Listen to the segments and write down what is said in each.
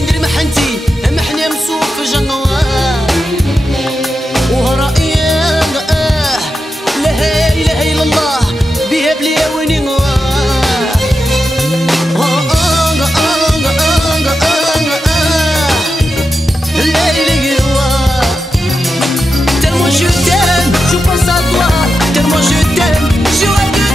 ندير ما حنتي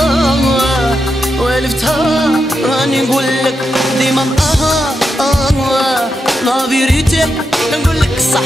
آه والف ترى راني نقول لك ديما آه آه, آه. لا فيريتي نقول لك صح.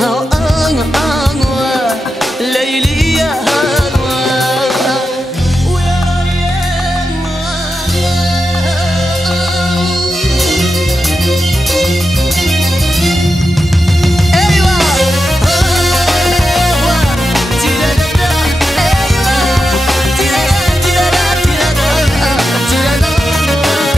آه آه ليلي آه. آه.